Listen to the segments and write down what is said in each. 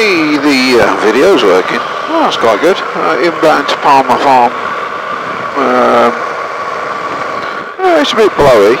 Okay, the uh, video's working. Oh, that's quite good. Uh, inbound to Palmer Farm. Um, yeah, it's a bit blowy.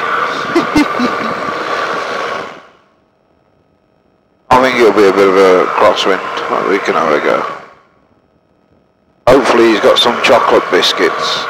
I think it'll be a bit of a crosswind, we can have a go. Hopefully he's got some chocolate biscuits.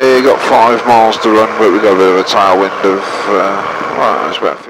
Yeah, you got five miles to run, but we've got a bit of a tailwind of, uh, well, it's about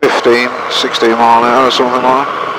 15, 16 mile an hour or something like that.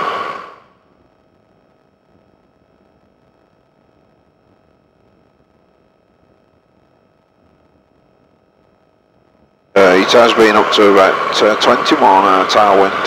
Uh, it has been up to about uh, 20 mile an hour tailwind.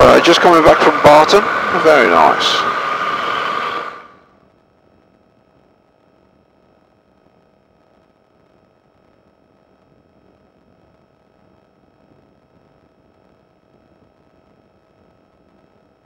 Uh, just coming back from Barton, very nice.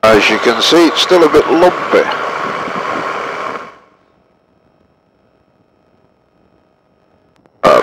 As you can see, it's still a bit lumpy. Uh,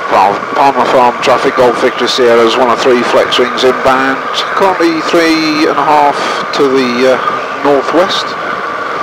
Palmer Farm traffic Golf Victor Sierra is one of three flex wings inbound. Currently three and a half to the uh, northwest.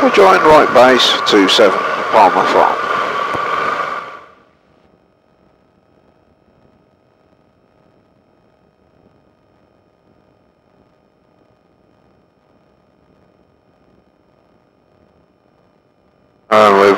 We'll join right base 27 Palmer Farm.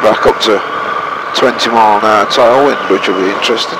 Back up to 20 mile an hour tailwind, which will be interesting.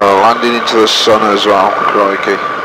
Landing into the sun as well, crikey.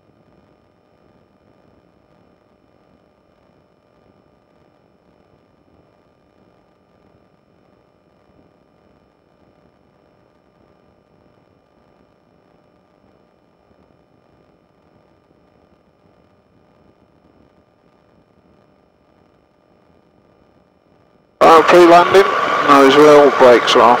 Uh, pre-landing, nose wheel, brakes are off.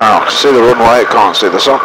Oh, I can see the runway, can't see the sock.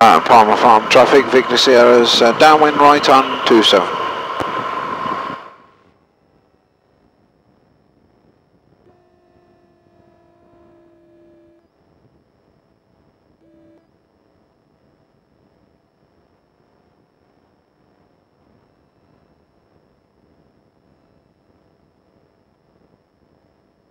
Uh, Palmer Farm traffic, Victor Sierra's uh, downwind right on 27.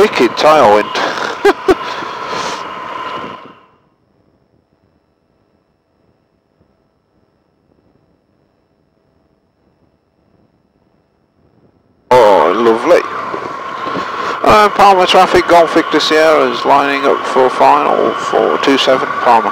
Wicked tailwind. oh, lovely. Uh, Palmer traffic, Golf Victor Sierra is lining up for final for 27 Palmer.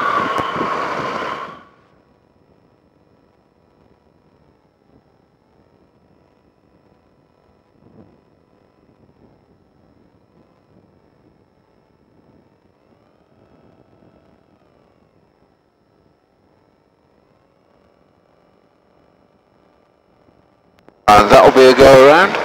And that'll be a go around.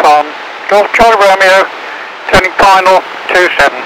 Farm, Golf Charlie Romeo, turning final 27.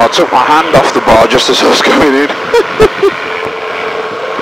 I took my hand off the bar just as I was going in.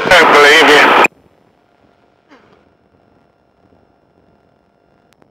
Don't believe you.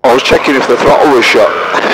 I was checking if the throttle was shut.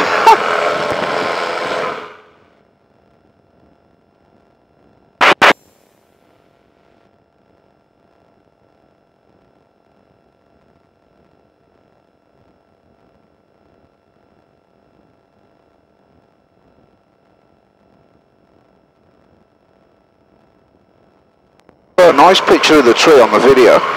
Nice picture of the tree on the video.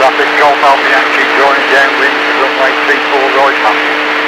Traffic, Golf Alpha Yankee joining downwind to runway 34 right hand.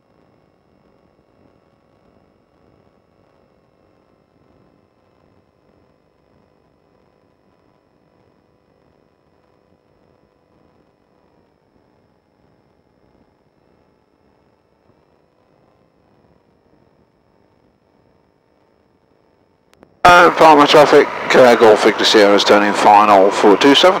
And Palmer traffic, uh, Golf Victor Sierra is turning final 427.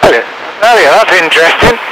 Oh yeah, oh that's interesting.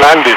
Landing.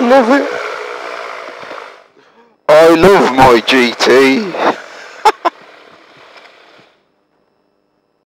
Love it. I love my GT.